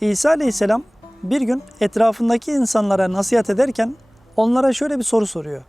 İsa Aleyhisselam bir gün etrafındaki insanlara nasihat ederken onlara şöyle bir soru soruyor.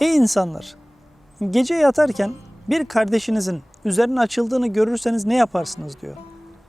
Ey insanlar! Gece yatarken bir kardeşinizin üzerinin açıldığını görürseniz ne yaparsınız diyor.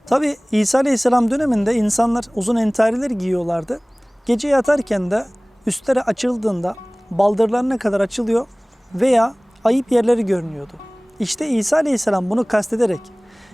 Tabi İsa Aleyhisselam döneminde insanlar uzun entariler giyiyorlardı. Gece yatarken de üstleri açıldığında baldırlarına kadar açılıyor veya ayıp yerleri görünüyordu. İşte İsa Aleyhisselam bunu kastederek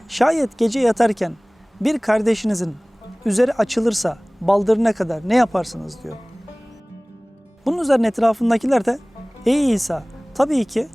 şayet gece yatarken bir kardeşinizin üzeri açılırsa baldırına kadar ne yaparsınız diyor. Bunun üzerine etrafındakiler de ey İsa tabii ki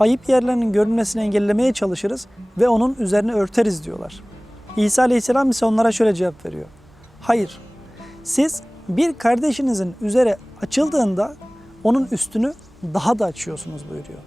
ayıp yerlerinin görünmesini engellemeye çalışırız ve onun üzerine örteriz diyorlar. İsa Aleyhisselam ise onlara şöyle cevap veriyor. Hayır, siz bir kardeşinizin üzeri açıldığında onun üstünü daha da açıyorsunuz buyuruyor.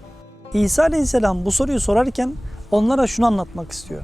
İsa Aleyhisselam bu soruyu sorarken onlara şunu anlatmak istiyor.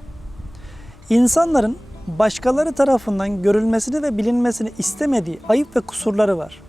İnsanların başkaları tarafından görülmesini ve bilinmesini istemediği ayıp ve kusurları var.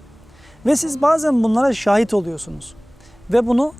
Ve siz bazen bunlara şahit oluyorsunuz. Ve bunu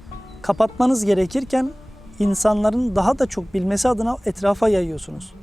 kapatmanız gerekirken insanların daha da çok bilmesi adına etrafa yayıyorsunuz.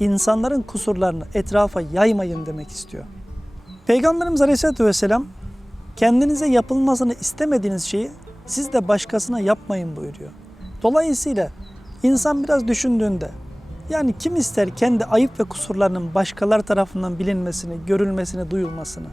İnsanların kusurlarını etrafa yaymayın demek istiyor. Peygamberimiz Aleyhisselatü Vesselam kendinize yapılmasını istemediğiniz şeyi siz de başkasına yapmayın buyuruyor. Dolayısıyla insan biraz düşündüğünde yani kim ister kendi ayıp ve kusurlarının başkaları tarafından bilinmesini, görülmesini, duyulmasını?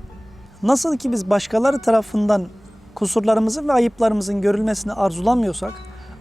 Nasıl ki biz başkaları tarafından kusurlarımızın ve ayıplarımızın görülmesini arzulamıyorsak,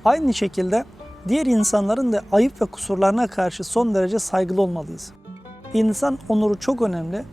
aynı şekilde diğer insanların da ayıp ve kusurlarına karşı son derece saygılı olmalıyız. İnsan onuru çok önemli.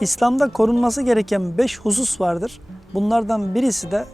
İslam'da korunması gereken beş husus vardır. Bunlardan birisi de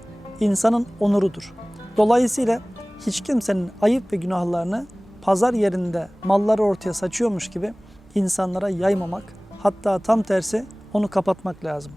insanın onurudur. Dolayısıyla hiç kimsenin ayıp ve günahlarını pazar yerinde malları ortaya saçıyormuş gibi insanlara yaymamak, hatta tam tersi onu kapatmak lazım.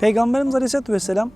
Peygamberimiz Aleyhisselatü Vesselam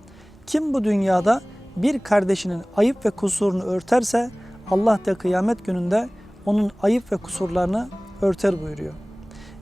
kim bu dünyada bir kardeşinin ayıp ve kusurunu örterse Allah da kıyamet gününde onun ayıp ve kusurlarını örter buyuruyor.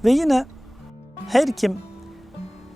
Ve yine her kim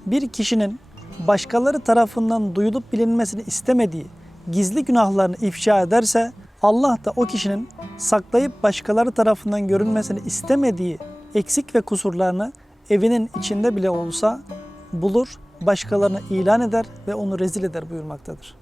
bir kişinin başkaları tarafından duyulup bilinmesini istemediği gizli günahlarını ifşa ederse Allah da o kişinin saklayıp başkaları tarafından görünmesini istemediği eksik ve kusurlarını evinin içinde bile olsa bulur, başkalarına ilan eder ve onu rezil eder buyurmaktadır.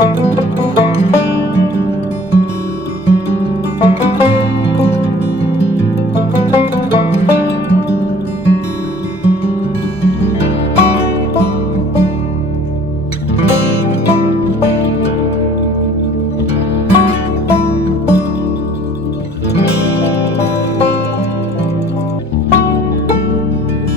Thank